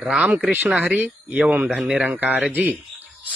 रामकृष्ण हरी एवम धन्यरंकार जी।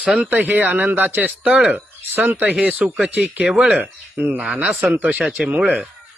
संत हे आनंदाचे स्थळ संत हे सुखची केवळ नाना संतोषाचे मूळ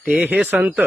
ते हे संत।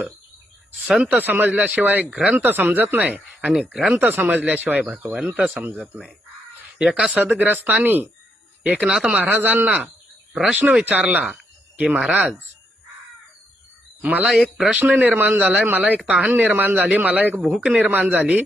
संत समजल्याशिवाय ग्रंथ समजत नाही आणि ग्रंथ समजल्याशिवाय भगवंत समजत नाही। एका सदग्रस्तानी एकनाथ महाराजांना प्रश्न विचारला की महाराज मला एक प्रश्न निर्माण झालाय मला एक तहान निर्माण झाली मला एक भूक निर्माण झाली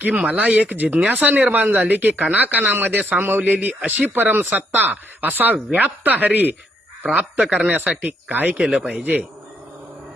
की मला एक जिज्ञासा निर्माण झाली की कणाकणामध्ये सामावलेली अशी परमसत्ता असा व्याप्त हरी प्राप्त करण्यासाठी काय केलं पाहिजे?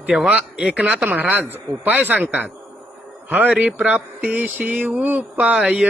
तेव्हा एकनाथ महाराज उपाय सांगतात. हरिप्राप्तीशी उपाय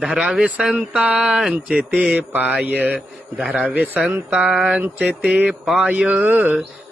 धरावे संतांचे ते पाय धरावे संतांचे ते पाय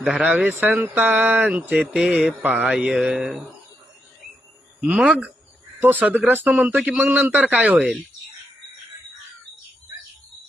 धरावे संतांचे ते पाय. मग तो सदग्रस्त म्हणतो की मग नंतर काय होईल?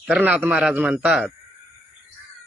तर नाथ महाराज म्हणतात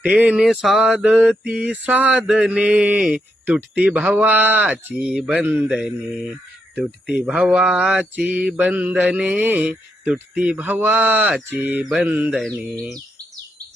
तेने साधती साधने तुटती भावाची बंधने तुटती भावाची बंधने तुटती भावाची बंधने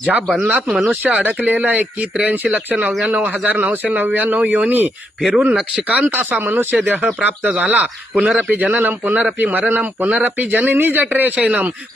ज्या बन्नात मनुष्य अडकलेला आहे की त्र्याऐंशी लक्ष नव्याण्णव हजार नऊशे नव्याण्णव योनी फिरून नक्षकांत असा मनुष्य देह प्राप्त झाला. पुनरपी जननम पुनरपी मरणम पुनरपी जननी जठरे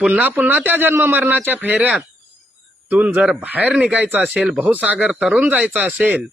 पुन्हा पुन्हा त्या जन्म मरणाच्या फेऱ्यात तून जर बाहेर निघायचं असेल बहुसागर तरुण जायचं असेल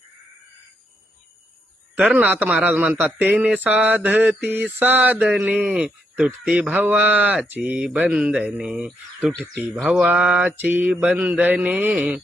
तर नाथ महाराज म्हणतात तेने साधती साधने तुटती भवाची बंधने तुटती भवाची बंधने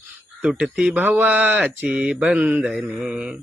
तुटती भवाची बंधने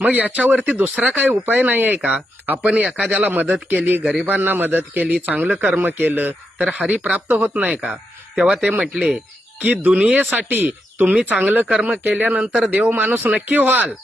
मग याच्यावरती दुसरा काही उपाय नाही आहे का? आपण एखाद्याला मदत केली गरिबांना मदत केली चांगलं कर्म केलं तर हरी प्राप्त होत नाही का? तेव्हा ते म्हटले की दुनियेसाठी तुम्ही चांगलं कर्म केल्यानंतर देव माणूस नक्की व्हाल.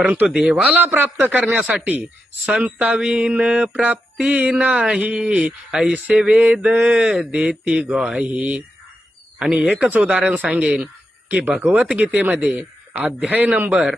परंतु देवाला प्राप्त करण्यासाठी संतावीन प्राप्ती नाही ऐसे वेद देती ग्वाही. आणि एकच उदाहरण सांगेन की भगवद्गीतेमध्ये अध्याय नंबर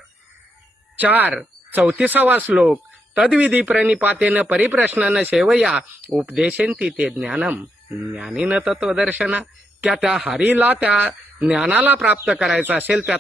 चार चौतीसावा श्लोक तद्विधी प्रणिपातेन परिप्रश्नानं सेवया उपदेशंती ते ज्ञानम ज्ञानीन तत्वदर्शना त्या त्या हरीला त्या ज्ञानाला प्राप्त करायचं असेल त्या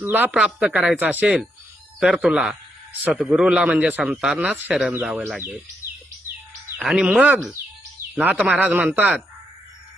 ला प्राप्त करायचं असेल तर तुला सद्गुरूला म्हणजे संतांनाच शरण जावं लागेल. आणि मग नाथ महाराज म्हणतात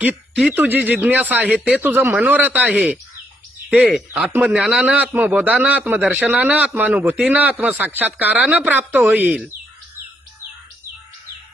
की ती तुझी जिज्ञासा आहे ते तुझं मनोरथ आहे. ते आत्मज्ञानानं आत्मबोधानं आत्मदर्शनानं आत्मानुभूतीनं आत्मसाक्षात्कारानं प्राप्त होईल.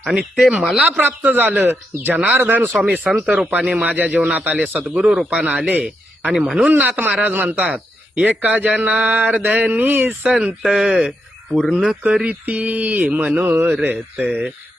आणि ते मला प्राप्त झालं. जनार्दन स्वामी संत रूपाने माझ्या जीवनात आले सद्गुरू रूपाने आले. आणि म्हणून नाथ महाराज म्हणतात एका जनार्दनी संत पूर्ण करीती मनोरथ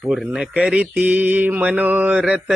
पूर्ण करीती मनोरथ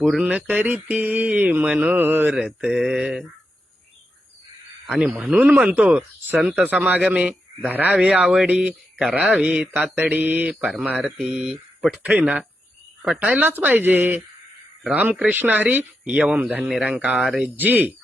पूर्ण करीती मनोरथ. आणि म्हणून म्हणतो संत समागमे धरावी आवडी करावी तातडी परमार्थी. पटतय ना? पटायलाच पाहिजे. रामकृष्ण हरी यवम निरंकार जी.